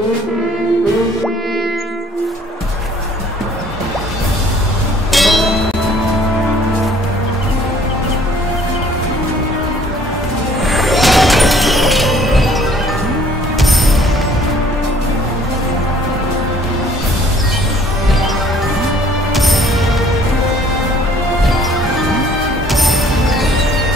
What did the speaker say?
Música